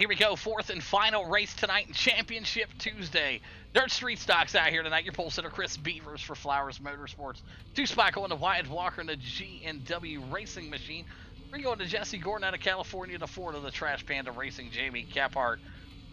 here we go. Fourth and final race tonight in Championship Tuesday. Dirt Street Stocks out here tonight. Your pole sitter Chris Beavers for Flowers Motorsports. Two spot going to Wyatt Walker in the G&W Racing Machine. Three going to Jesse Gordon out of California. The four to the Trash Panda Racing Jamie Kephart.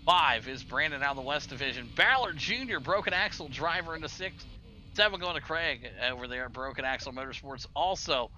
Five is Brandon out of the West Division. Ballard Jr. Broken Axle driver in the sixth. Seven going to Craig over there at Broken Axle Motorsports. Also,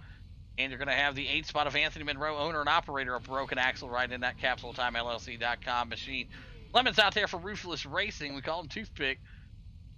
and you're going to have the eight spot of Anthony Monroe, owner and operator of Broken Axle, right in that CapsuleTimeLLC.com machine. Lemons out there for Ruthless Racing. We call him Toothpick.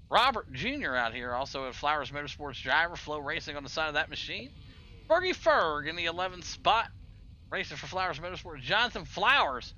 Robert Jr. out here, also at Flowers Motorsports driver, Flow Racing on the side of that machine. Fergie Ferg in the 11th spot, racing for Flowers Motorsports. Jonathan Flowers,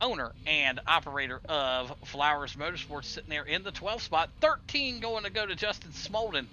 owner and operator of Flowers Motorsports, sitting there in the 12th spot. 13 going to go to Justin Smolden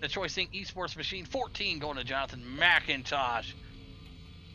the Choice Inc. Esports Machine 14 going to Jonathan McIntosh.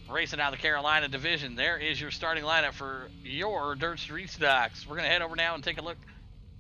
Racing out of the Carolina division. There is your starting lineup for your Dirt Street Stocks. We're going to head over now and take a look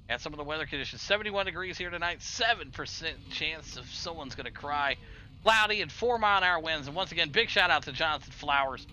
at some of the weather conditions. 71 degrees here tonight, 7% chance of someone's going to cry. Cloudy and 4 mile an hour winds. And once again, big shout out to Jonathan Flowers.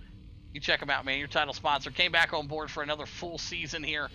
You check him out, man. Your title sponsor came back on board for another full season here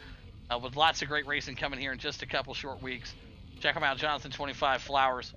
uh, with lots of great racing coming here in just a couple short weeks. Check him out, Jonathan25 Flowers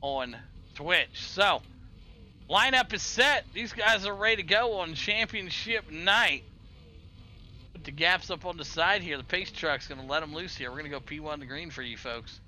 on Twitch. So, lineup is set. These guys are ready to go on championship night. Put the gaps up on the side here. The pace truck's going to let them loose here. We're going to go P1 to green for you folks.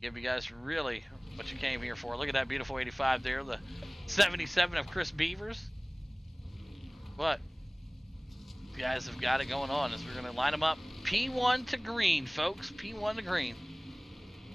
Give you guys really what you came here for. Look at that beautiful 85 there. The 77 of Chris Beavers. But, guys have got it going on as we're going to line them up. P1 to green, folks. P1 to green.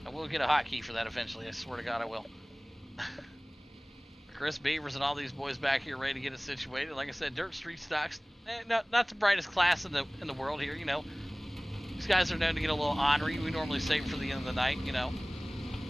I will get a hotkey for that eventually. I swear to God I will. Chris Beavers and all these boys back here ready to get it situated. Like I said, Dirt Street Stocks, eh, not, not the brightest class in the in the world here, you know. These guys are known to get a little ornery. We normally save for the end of the night, you know.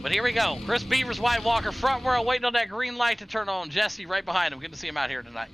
But here we go. Chris Beavers, Wyatt Walker, front row, waiting on that green light to turn on. Jesse right behind him. Good to see him out here tonight.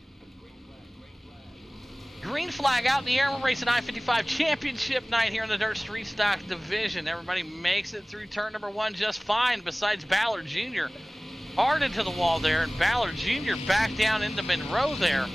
Green flag out in the air. We're racing I-55 championship night here in the Dirt Street Stock Division. Everybody makes it through turn number one just fine, besides Ballard Jr. Hard into the wall there, and Ballard Jr. back down into Monroe there,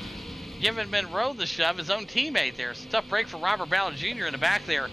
giving Monroe the shove, his own teammate there. It's tough break for Robert Ballard Jr. in the back there.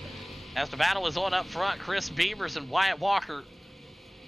As the battle is on up front, Chris Beavers and Wyatt Walker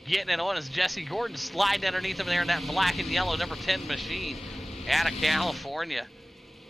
getting it on as Jesse Gordon sliding underneath him there in that black and yellow number 10 machine out of California.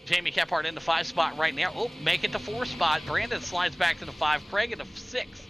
Jamie Kephart in the five spot right now. Oh, make it the four spot. Brandon slides back to the five. Craig in the six.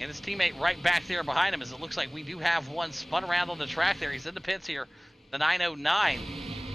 And his teammate right back there behind him as it looks like we do have one spun around on the track there. He's in the pits here. The 909.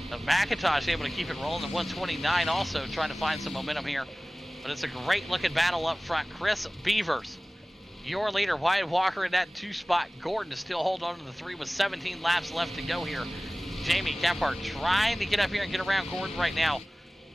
The McIntosh able to keep it rolling. The 129 also trying to find some momentum here. But it's a great looking battle up front. Chris Beavers, your leader. Wyatt Walker in that two spot. Gordon is still holding on to the three with 17 laps left to go here. Jamie Kephart trying to get up here and get around Gordon right now.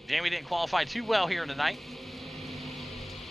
Jamie didn't qualify too well here tonight.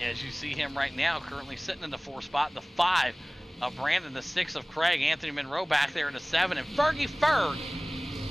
As you see him right now, currently sitting in the four spot, the five of Brandon, the six of Craig, Anthony Monroe back there in the seven, and Fergie Ferg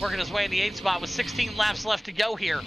working his way in the eight spot with 16 laps left to go here.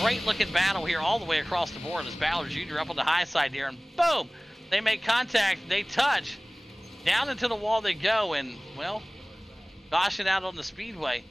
Great looking battle here all the way across the board as Ballard Jr. up on the high side there, and boom, they make contact, they touch, down into the wall they go, and well, caution out on the speedway.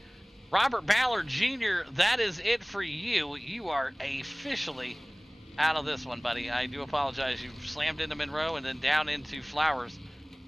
Robert Ballard Jr., that is it for you. You are officially out of this one, buddy. I do apologize. You slammed into Monroe and then down into Flowers.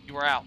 You are out.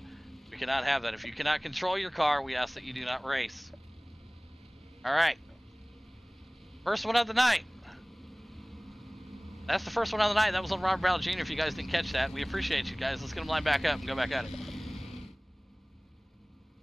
We cannot have that. If you cannot control your car, we ask that you do not race. All right. First one of the night. That's the first one of the night. That was on Robert Ballard Jr. If you guys didn't catch that, we appreciate you guys. Let's get them lined back up and go back at it.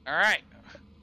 All right.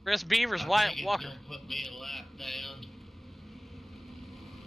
Chris Beavers, I Wyatt Walker. Put me a down.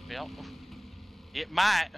Well, it might.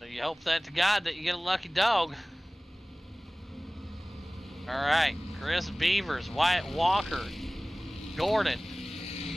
So you hope that to God that you get a lucky dog. All right, Chris Beavers, Wyatt Walker, Gordon,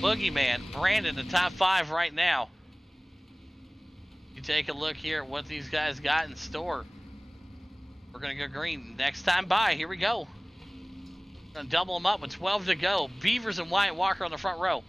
Boogeyman, Brandon, the top five right now. You take a look here at what these guys got in store. We're going to go green. Next time by, here we go. To double them up with 12 to go. Beavers and Wyatt Walker on the front row.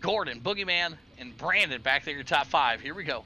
Gordon, Boogeyman, and Brandon back there, your top five. Here we go.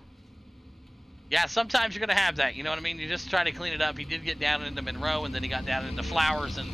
Yeah, sometimes you're going to have that. You know what I mean? You just try to clean it up. He did get down into Monroe, and then he got down into Flowers, and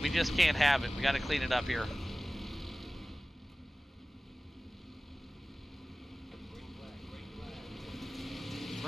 we just can't have it. We got to clean it up here.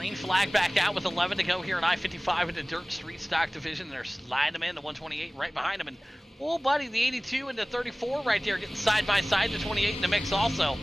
Green flag back out with 11 to go here in I-55 in the dirt street stock division. They're sliding them in, the 128 right behind them. And, oh, buddy, the 82 and the 34 right there getting side by side, the 28 in the mix also.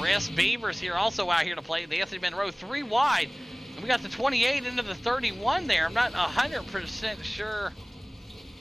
Chris Beavers here also out here to play. The Anthony Monroe three wide. And we got the 28 into the 31 there. I'm not 100% sure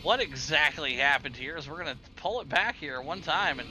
what exactly happened here. Is we're going to pull it back here one time and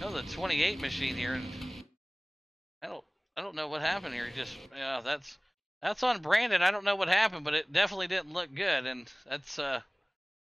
go the 28 machine here. And I don't I don't know what happened here. Just yeah, that's that's on Brandon. I don't know what happened, but it definitely didn't look good, and that's uh,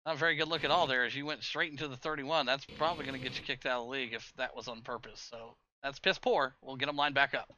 not a very good look at all. There, as you went straight into the 31, that's probably going to get you kicked out of the league if that was on purpose. So that's piss poor. We'll get them lined back up.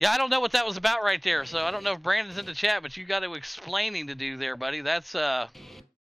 Yeah, I don't know what that was about right there. So I don't know if Brandon's in the chat, but you got to explaining to do there, buddy. That's uh,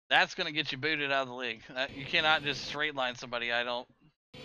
that's going to get you booted out of the league. you cannot just straight line somebody. I don't.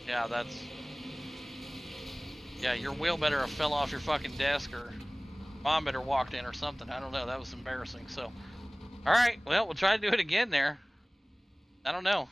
Yeah, that's yeah, your wheel better have fell off your fucking desk or mom better walked in or something. I don't know. That was embarrassing. So, all right. Well, we'll try to do it again there. I don't know.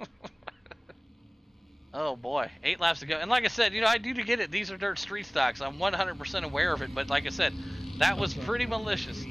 oh boy, eight laps to go. And like I said, you know, I do to get it. These are dirt street stocks. I'm 100% aware of it. But like I said, that was pretty malicious.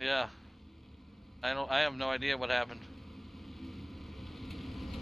Yeah. I don't. I have no idea what happened.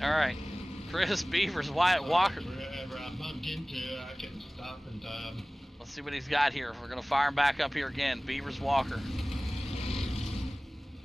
All right. Chris Beavers, Wyatt Walker. Wherever I bumped into, I can stop in time. Um, Let's see what he's got here. We're gonna fire him back up here again. Beavers Walker.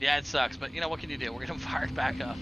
Yeah, it sucks, but you know what can you do? We're gonna fire it back up.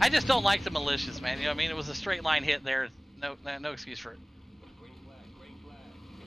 I just don't like the malicious, man. You know what I mean? It was a straight line hit there. No, no excuse for it.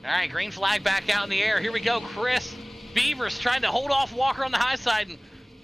All right, green flag back out in the air. Here we go, Chris Beavers trying to hold off Walker on the high side and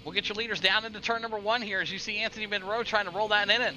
We'll get your leaders down into turn number one here as you see Anthony Monroe trying to roll that in it.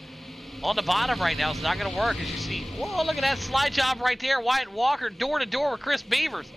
On the bottom right now, it's not going to work as you see. Whoa, look at that slide job right there. Wyatt Walker door to door with Chris Beavers.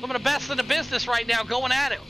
Some of the best in the business right now going at it.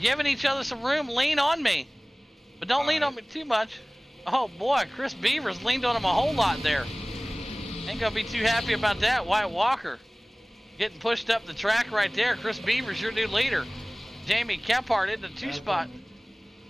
Giving each other some room. Lean on me. But don't All lean right. on me too much. Oh boy, Chris Beavers leaned on him a whole lot there. Ain't going to be too happy about that. Wyatt Walker getting pushed up the track right there. Chris Beavers, your new leader. Jamie Kephart in the two spot.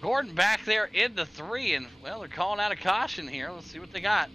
Gordon back there in the three, and well, they're calling out a caution here. Let's see what they got.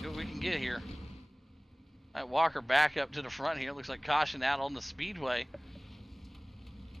See what we can get here. That Walker back up to the front here. Looks like caution out on the speedway.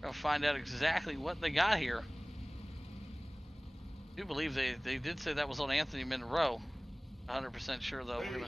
Gonna find out exactly what they got here. I do believe they, they did say that was on Anthony Monroe. 100% sure though. Hey,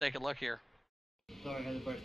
Take a look here. Sorry, I had that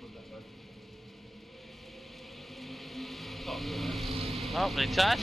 Oh, they touch.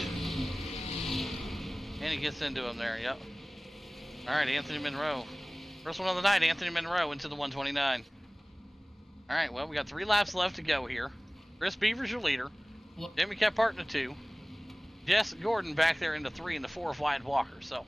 And he gets into him there, yep. Alright, Anthony Monroe. First one of the night, Anthony Monroe into the 129. Alright, well, we got three laps left to go here. Chris Beaver's your leader. Jimmy Kephart in two. Jess Gordon back there in the three and the four of Wyatt Walker. So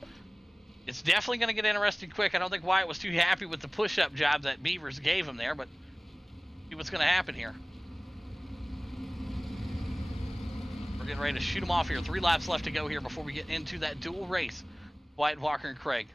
it's definitely going to get interesting quick. I don't think Wyatt was too happy with the push-up job that Beavers gave him there, but see what's going to happen here. We're getting ready to shoot him off here. Three laps left to go here before we get into that dual race. Wyatt Walker and Craig.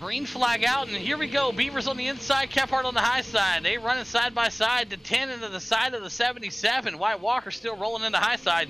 Green flag out, and here we go. Beavers on the inside, Kephart on the high side. They running side by side to 10 into the side of the 77. Wyatt Walker still rolling in the high side.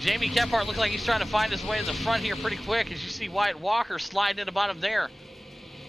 Jamie Kephart looks like he's trying to find his way to the front here pretty quick as you see Wyatt Walker sliding in the bottom there.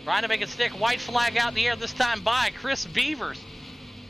Trying to make it stick. White flag out in the air this time by Chris Beavers.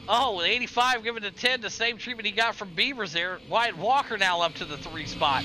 Oh, 85 giving to 10, the same treatment he got from Beavers there. Wyatt Walker now up to the three spot.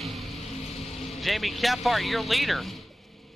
Jamie Kephart, your leader.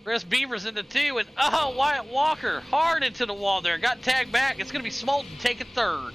Chris Beavers into two, and oh, Wyatt Walker hard into the wall there. Got tagged back. It's going to be Smolten taking third.